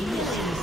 Слушай.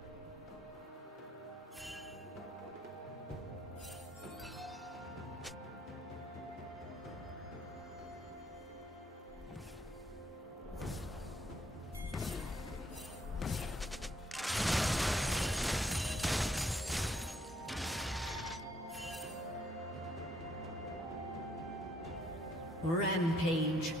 Rampage.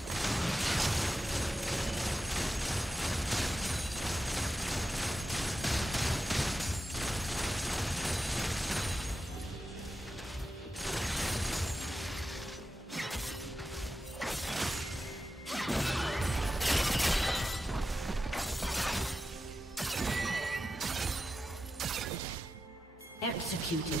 Executed.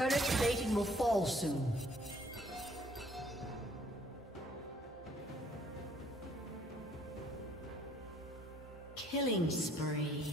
Turret plating will fall soon. Killing spree.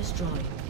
Destroyed.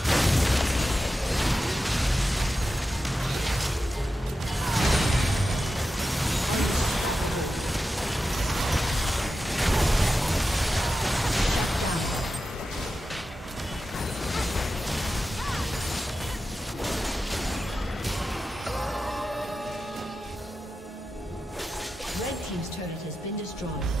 Destroyed.